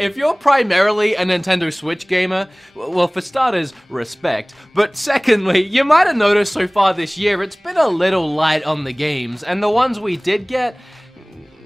If you're primarily a Nintendo Switch gamer, well, for starters, respect. But secondly, you might have noticed so far this year, it's been a little light on the games, and the ones we did get,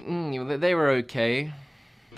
mm, they were okay.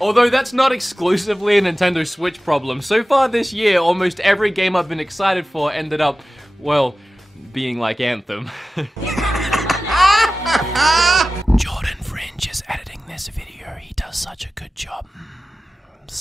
Although that's not exclusively a Nintendo Switch problem. So far this year, almost every game I've been excited for ended up, well, being like Anthem.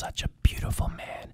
such a beautiful man.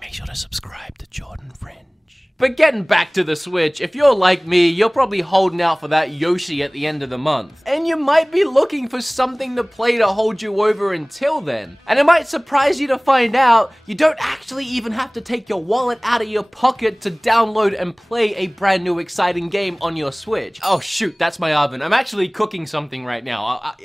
Make sure to subscribe to Jordan Fringe. But getting back to the Switch, if you're like me, you're probably holding out for that Yoshi at the end of the month. And you might be looking for something to play to hold you over until then. And it might surprise you to find out you don't actually even have to take your wallet out of your pocket to download and play a brand new exciting game on your Switch. Oh shoot, that's my oven. I'm actually cooking something right now. I, I,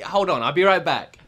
hold on, I'll be right back.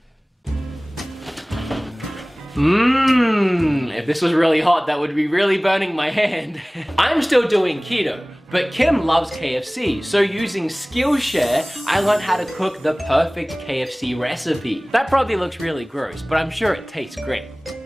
Mmm, if this was really hot, that would be really burning my hand. I'm still doing keto, but Kim loves KFC, so using Skillshare, I learned how to cook the perfect KFC recipe. That probably looks really gross, but I'm sure it tastes great.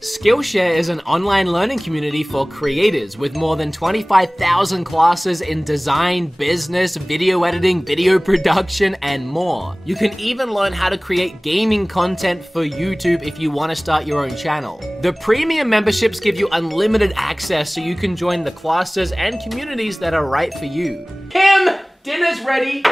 Skillshare is an online learning community for creators with more than 25,000 classes in design, business, video editing, video production, and more. You can even learn how to create gaming content for YouTube if you want to start your own channel. The premium memberships give you unlimited access so you can join the classes and communities that are right for you. Kim, dinner's ready.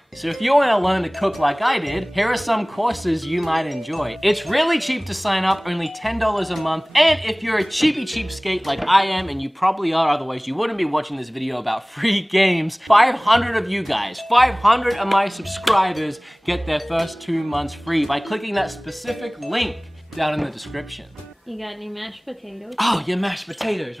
So if you want to learn to cook like I did, here are some courses you might enjoy. It's really cheap to sign up, only $10 a month, and if you're a cheapy cheapskate like I am, and you probably are, otherwise you wouldn't be watching this video about free games, 500 of you guys, 500 of my subscribers get their first two months free by clicking that specific link down in the description. You got any mashed potatoes? Oh, your mashed potatoes,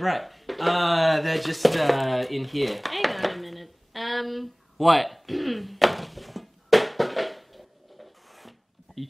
right. Uh, they're just, uh, in here. Hang on a minute. Um, What? Eat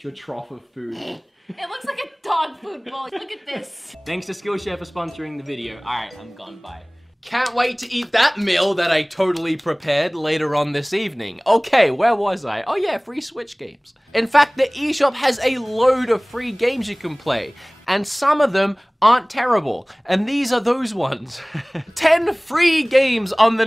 your trough of food. it looks like a dog food bowl. Look at this. Thanks to Skillshare for sponsoring the video. Alright, I'm gone, bye. Can't wait to eat that meal that I totally prepared later on this evening. Okay, where was I? Oh yeah, free Switch games. In fact, the eShop has a load of free games you can play, and some of them aren't terrible, and these are those ones. 10 free games on the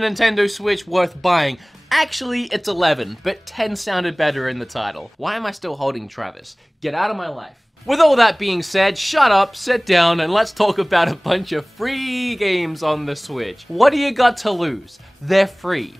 Nintendo Switch worth buying. Actually, it's 11, but 10 sounded better in the title. Why am I still holding Travis? Get out of my life. With all that being said, shut up, sit down, and let's talk about a bunch of free games on the Switch. What do you got to lose? They're free,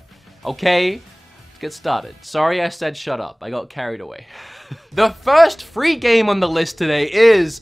okay? Let's get started. Sorry I said shut up, I got carried away. the first free game on the list today is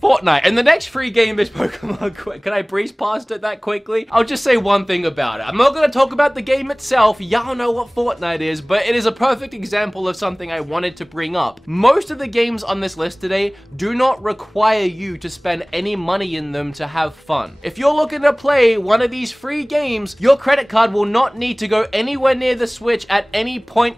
Fortnite. And the next free game is Pokemon Quest. Can I breeze past it that quickly? I'll just say one thing about it. I'm not to talk about the game itself. Y'all know what Fortnite is, but it is a perfect example of something I wanted to bring up. Most of the games on this list today do not require you to spend any money in them to have fun. If you're looking to play one of these free games, your credit card will not need to go anywhere near the Switch at any point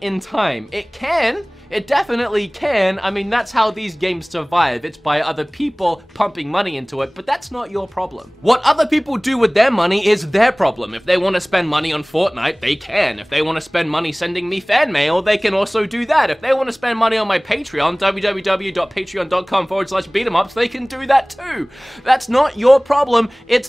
in time. It can, it definitely can. I mean, that's how these games survive. It's by other people pumping money into it, but that's not your problem. What other people do with their money is their problem. If they want to spend money on Fortnite, they can. If they want to spend money sending me fan mail, they can also do that. If they want to spend money on my Patreon, www.patreon.com forward slash beat'emups, they can do that too. That's not your problem, it's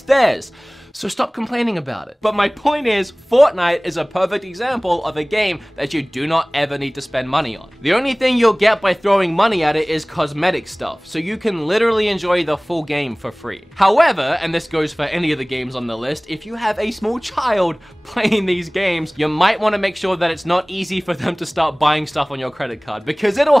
theirs so stop complaining about it. But my point is, Fortnite is a perfect example of a game that you do not ever need to spend money on. The only thing you'll get by throwing money at it is cosmetic stuff, so you can literally enjoy the full game for free. However, and this goes for any of the games on the list, if you have a small child playing these games, you might want to make sure that it's not easy for them to start buying stuff on your credit card, because it'll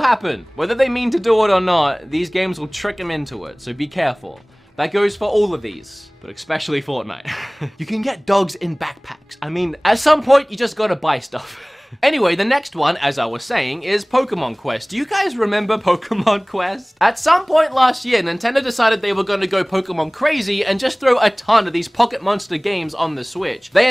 happen. Whether they mean to do it or not, these games will trick them into it, so be careful. That goes for all of these, but especially Fortnite. you can get dogs in backpacks. I mean, at some point, you just gotta buy stuff. Anyway, the next one, as I was saying, is Pokemon Quest. Do you guys remember Pokemon Quest? At some point last year, Nintendo decided they were going to go Pokemon crazy and just throw a ton of these Pocket Monster games on the Switch. They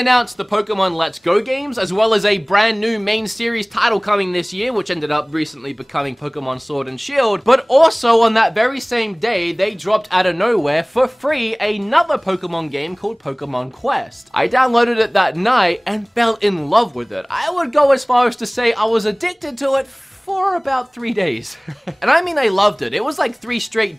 announced the Pokemon Let's Go games, as well as a brand new main series title coming this year, which ended up recently becoming Pokemon Sword and Shield. But also on that very same day, they dropped out of nowhere for free another Pokemon game called Pokemon Quest. I downloaded it that night and fell in love with it. I would go as far as to say I was addicted to it for about three days. and I mean, I loved it. It was like three straight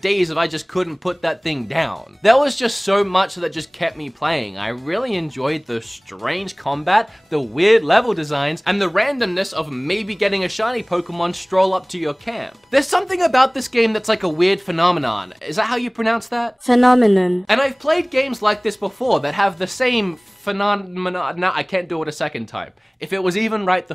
days if I just couldn't put that thing down. There was just so much that just kept me playing. I really enjoyed the strange combat, the weird level designs, and the randomness of maybe getting a shiny Pokemon stroll up to your camp. There's something about this game that's like a weird phenomenon. Is that how you pronounce that? Phenomenon. And I've played games like this before that have the same phenomenon. No, I can't do it a second time. If it was even right the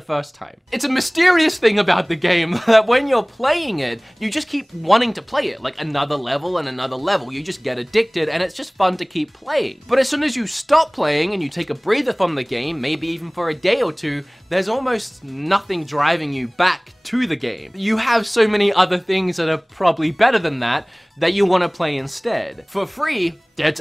first time. It's a mysterious thing about the game that when you're playing it, you just keep wanting to play it. Like another level and another level. You just get addicted and it's just fun to keep playing. But as soon as you stop playing and you take a breather from the game, maybe even for a day or two, there's almost nothing driving you back to the game. You have so many other things that are probably better than that that you want to play instead. For free, it's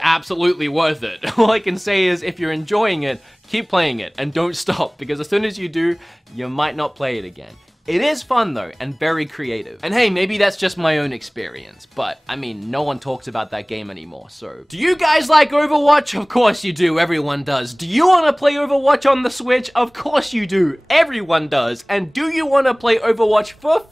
absolutely worth it. All I can say is if you're enjoying it, keep playing it and don't stop because as soon as you do, you might not play it again. It is fun though, and very creative. And hey, maybe that's just my own experience, but I mean, no one talks about that game anymore, so. Do you guys like Overwatch? Of course you do, everyone does. Do you want to play Overwatch on the Switch? Of course you do, everyone does. And do you want to play Overwatch for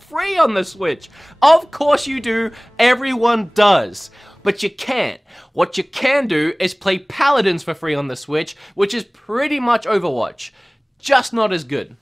free on the Switch? Of course you do, everyone does but you can't. What you can do is play Paladins for free on the Switch, which is pretty much Overwatch. Just not as good,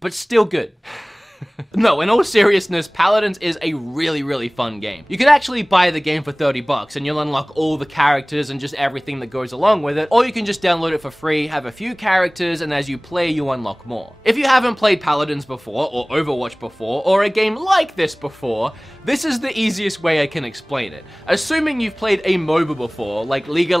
but still good. no, in all seriousness, Paladins is a really, really fun game. You can actually buy the game for 30 bucks and you'll unlock all the characters and just everything that goes along with it, or you can just download it for free, have a few characters, and as you play, you unlock more. If you haven't played Paladins before, or Overwatch before, or a game like this before, this is the easiest way I can explain it. Assuming you've played a MOBA before, like League of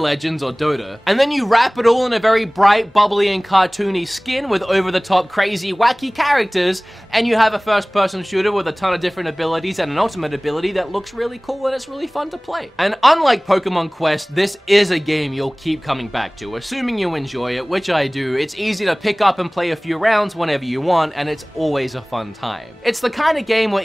Legends or Dota, and then you wrap it all in a very bright, bubbly, and cartoony skin with over-the-top, crazy, wacky characters, and you have a first-person shooter with a ton of different abilities and an ultimate ability that looks really cool and it's really fun to play. And unlike Pokemon Quest, this is a game you'll keep coming back to, assuming you enjoy it, which I do. It's easy to pick up and play a few rounds whenever you want, and it's always a fun time. It's the kind of game where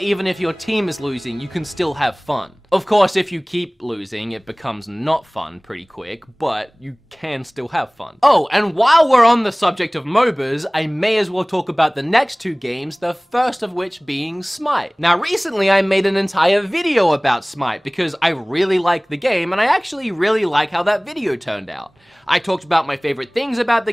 even if your team is losing, you can still have fun. Of course, if you keep losing, it becomes not fun pretty quick, but you can still have fun. Oh, and while we're on the subject of MOBAs, I may as well talk about the next two games, the first of which being Smite. Now, recently I made an entire video about Smite because I really like the game, and I actually really like how that video turned out. I talked about my favorite things about the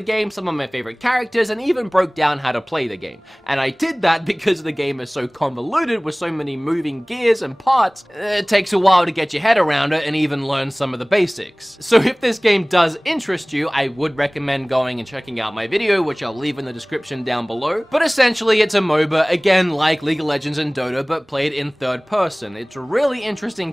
game, some of my favorite characters, and even broke down how to play the game. And I did that because the game is so convoluted with so many moving gears and parts, it takes a while to get your head around it and even learn some of the basics. So if this game does interest you, I would recommend going and checking out my video, which I'll leave in the description down below. But essentially, it's a MOBA, again like League of Legends and Dota, but played in third person. It's a really interesting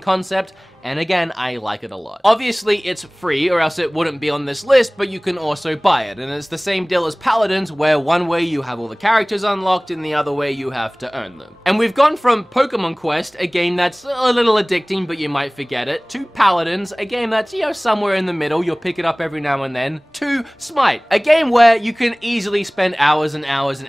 concept, and again, I like it a lot. Obviously, it's free, or else it wouldn't be on this list, but you can also buy it, and it's the same deal as Paladins, where one way you have all the characters unlocked, and the other way you have to earn them. And we've gone from Pokemon Quest, a game that's a little addicting, but you might forget it, To Paladins, a game that's, you know, somewhere in the middle, you'll pick it up every now and then, To Smite, a game where you can easily spend hours and hours and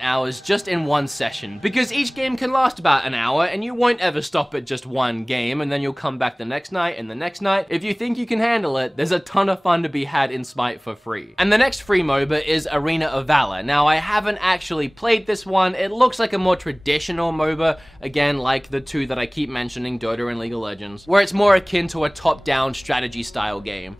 hours just in one session, because each game can last about an hour, and you won't ever stop at just one game, and then you'll come back the next night and the next night. If you think you can handle it, there's a ton of fun to be had in Smite for free. And the next free MOBA is Arena of Valor. Now, I haven't actually played this one. It looks like a more traditional MOBA, again, like the two that I keep mentioning, Dota and League of Legends, where it's more akin to a top-down strategy style game.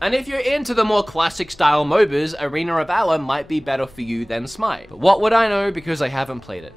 And if you're into the more classic style MOBAs, Arena of Valor might be better for you than Smite. But what would I know because I haven't played it?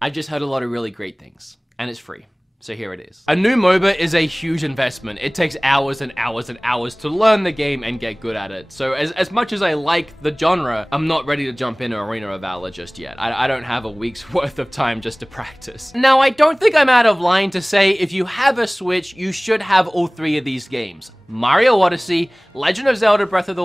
I just heard a lot of really great things, and it's free. So here it is. A new MOBA is a huge investment. It takes hours and hours and hours to learn the game and get good at it. So as, as much as I like the genre, I'm not ready to jump into Arena of Valor just yet. I, I don't have a week's worth of time just to practice. Now, I don't think I'm out of line to say if you have a Switch, you should have all three of these games. Mario Odyssey, Legend of Zelda Breath of the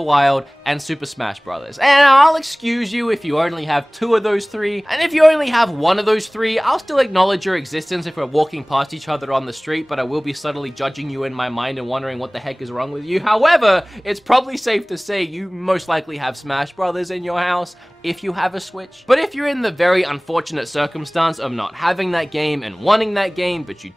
Wild, and Super Smash Bros. And I'll excuse you if you only have two of those three, and if you only have one of those three, I'll still acknowledge your existence if we're walking past each other on the street, but I will be subtly judging you in my mind and wondering what the heck is wrong with you. However, it's probably safe to say you most likely have Smash Brothers in your house, if you have a Switch. But if you're in the very unfortunate circumstance of not having that game and wanting that game, but you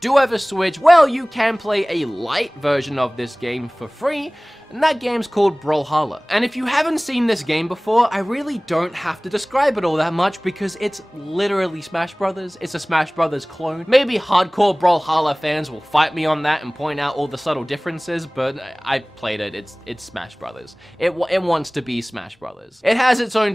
do have a Switch, well, you can play a light version of this game for free, and that game's called Brawlhalla. And if you haven't seen this game before, I really don't have to describe it all that much because it's literally Smash Brothers. It's a Smash Brothers clone. Maybe hardcore Brawlhalla fans will fight me on that and point out all the subtle differences, but I played it. It's it's Smash Brothers. It it wants to be Smash Brothers. It has its own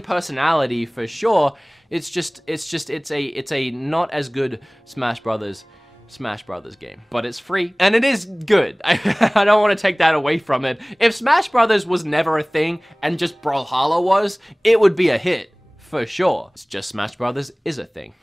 personality for sure. It's just it's just it's a it's a not as good Smash Brothers Smash Brothers game, but it's free and it is good. I, I don't want to take that away from it. If Smash Brothers was never a thing and just Brawlhalla was, it would be a hit for sure. It's just Smash Brothers is a thing.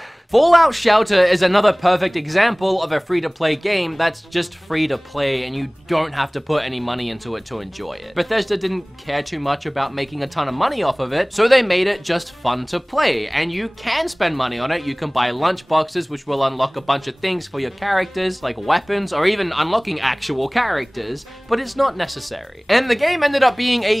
Fallout Shelter is another perfect example of a free-to-play game that's just free to play and you don't have to put any money into it to enjoy it. Bethesda didn't care too much about making a ton of money off of it, so they made it just fun to play. And you can spend money on it. You can buy lunch boxes, which will unlock a bunch of things for your characters, like weapons, or even unlocking actual characters, but it's not necessary. And the game ended up being a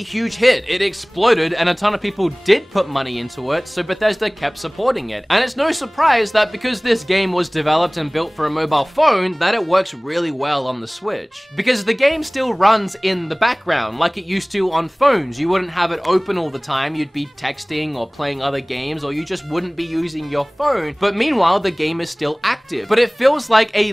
huge hit. It exploded, and a ton of people did put money into it, so Bethesda kept supporting it. And it's no surprise is that because this game was developed and built for a mobile phone, that it works really well on the Switch. Because the game still runs in the background, like it used to on phones. You wouldn't have it open all the time, you'd be texting or playing other games, or you just wouldn't be using your phone. But meanwhile, the game is still active. But it feels like a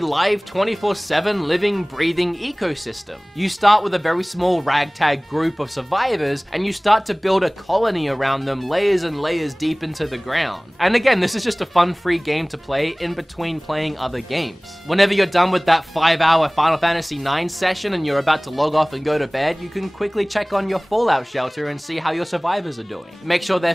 live 24-7 living, breathing ecosystem. You start with a very small ragtag group of survivors, and you start to build a colony around them layers and layers deep into the ground. And again, this is just a fun free game to play in between playing other games. Whenever you're done with that 5 hour Final Fantasy IX session and you're about to log off and go to bed, you can quickly check on your Fallout shelter and see how your survivors are doing. Make sure they're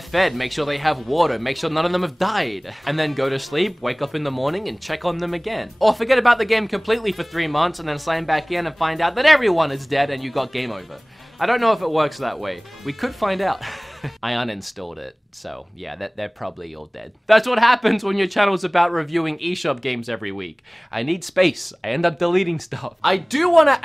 fed, make sure they have water, make sure none of them have died, and then go to sleep, wake up in the morning and check on them again. Or forget about the game completely for 3 months and then sign back in and find out that everyone is dead and you got game over. I don't know if it works that way. We could find out. I uninstalled it. So yeah, that they're probably all dead. That's what happens when your channel is about reviewing eShop games every week. I need space. I end up deleting stuff. I do want to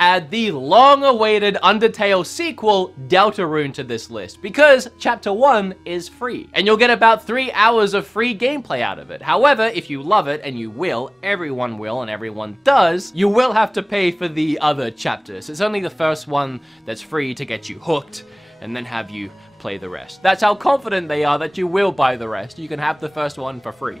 add the long-awaited Undertale sequel, Deltarune, to this list because Chapter 1 is free. And you'll get about 3 hours of free gameplay out of it. However, if you love it, and you will, everyone will and everyone does, you will have to pay for the other chapters. It's only the first one that's free to get you hooked and then have you play the rest. That's how confident they are that you will buy the rest. You can have the first one for free.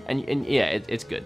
And, and yeah, it, it's good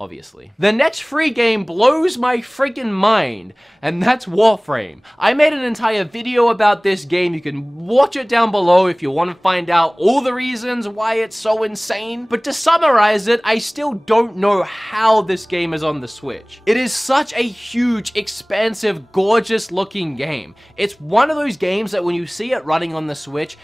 obviously. The next free game blows my freaking mind, and that's Warframe. I made an entire video about this game. You can watch it down below if you want to find out all the reasons why it's so insane. But to summarize it, I still don't know how this game is on the Switch. It is such a huge, expansive, gorgeous looking game. It's one of those games that when you see it running on the Switch,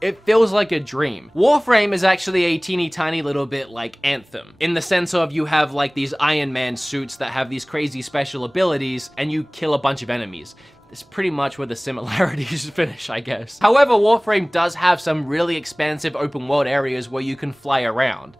it feels like a dream. Warframe is actually a teeny tiny little bit like Anthem, in the sense of you have like these Iron Man suits that have these crazy special abilities, and you kill a bunch of enemies. It's pretty much where the similarities finish, I guess. However, Warframe does have some really expansive open world areas where you can fly around.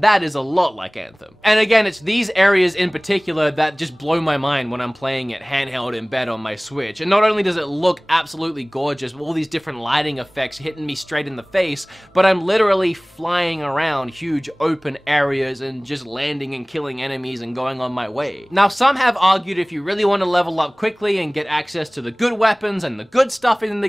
That is a lot like Anthem. And again, it's these areas in particular that just blow my mind when I'm playing it handheld in bed on my Switch. And not only does it look absolutely gorgeous, with all these different lighting effects hitting me straight in the face, but I'm literally flying around huge open areas and just landing and killing enemies and going on my way. Now, some have argued if you really want to level up quickly and get access to the good weapons and the good stuff in the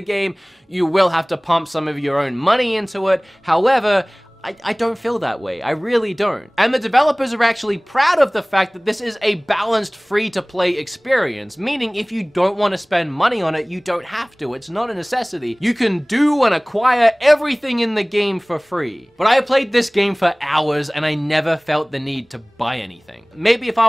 game, you will have to pump some of your own money into it. However, I, I don't feel that way. I really don't. And the developers are actually proud of the fact that this is a balanced free-to-play experience, meaning if you don't want to spend money on it, you don't have to. It's not a necessity. You can do and acquire everything in the game for free. But I played this game for hours and I never felt the need to buy anything. Maybe if I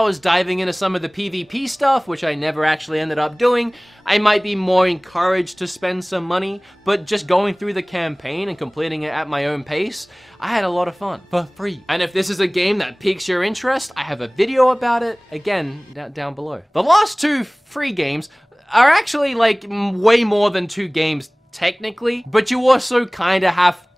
was diving into some of the PvP stuff, which I never actually ended up doing, I might be more encouraged to spend some money, but just going through the campaign and completing it at my own pace, I had a lot of fun for free. And if this is a game that piques your interest, I have a video about it, again, down below. The last two free games are actually like way more than two games technically, but you also kind of have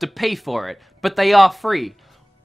to pay for it, but they are free.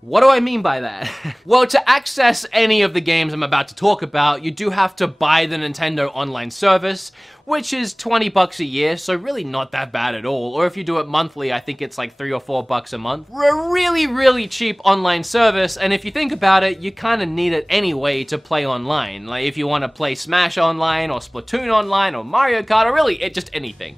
What do I mean by that? well, to access any of the games I'm about to talk about, you do have to buy the Nintendo Online service, which is 20 bucks a year, so really not that bad at all. Or if you do it monthly, I think it's like 3 or 4 bucks a month. A really, really cheap online service, and if you think about it, you kind of need it anyway to play online. Like if you want to play Smash online, or Splatoon online, or Mario Kart, or really it, just anything.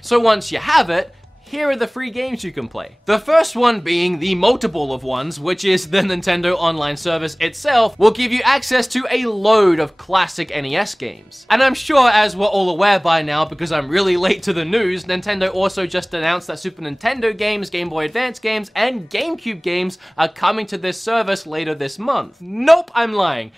So once you have it, here are the free games you can play. The first one being the multiple of ones, which is the Nintendo Online service itself, will give you access to a load of classic NES games. And I'm sure as we're all aware by now, because I'm really late to the news, Nintendo also just announced that Super Nintendo games, Game Boy Advance games, and GameCube games are coming to this service later this month. Nope, I'm lying.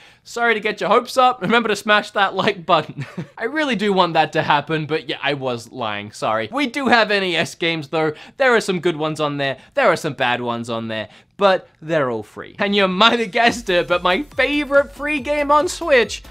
Sorry to get your hopes up. Remember to smash that like button. I really do want that to happen, but yeah, I was lying. Sorry. We do have NES games though. There are some good ones on there. There are some bad ones on there, but they're all free. And you might have guessed it, but my favorite free game on Switch,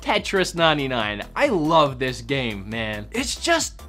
Tetris 99. I love this game, man. It's just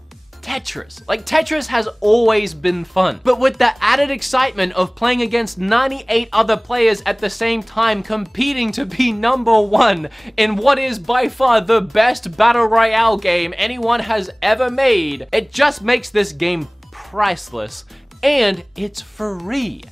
Tetris. Like, Tetris has always been fun, but with the added excitement of playing against 98 other players at the same time competing to be number one in what is by far the best Battle Royale game anyone has ever made, it just makes this game priceless, and it's free.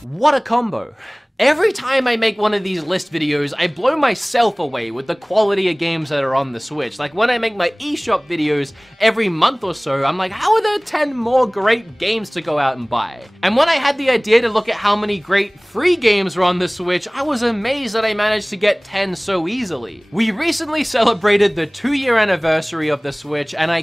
What a combo. Every time I make one of these list videos, I blow myself away with the quality of games that are on the Switch. Like when I make my eShop videos every month or so, I'm like, how are there 10 more great games to go out and buy? And when I had the idea to look at how many great free games were on the Switch, I was amazed that I managed to get 10 so easily. We recently celebrated the two year anniversary of the Switch, and I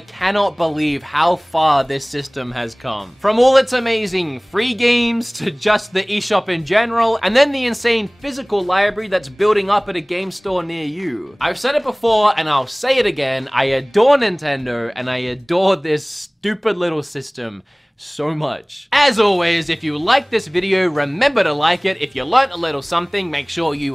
cannot believe how far this system has come. From all its amazing free games to just the eShop in general, and then the insane physical library that's building up at a game store near you. I've said it before and I'll say it again, I adore Nintendo and I adore this stupid little system so much. As always, if you like this video, remember to like it. If you learned a little something, make sure you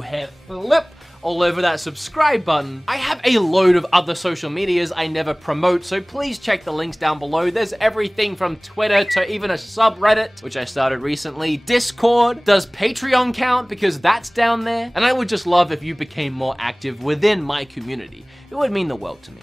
hit flip all over that subscribe button. I have a load of other social medias I never promote, so please check the links down below. There's everything from Twitter to even a subreddit, which I started recently. Discord. Does Patreon count? Because that's down there. And I would just love if you became more active within my community. It would mean the world to me.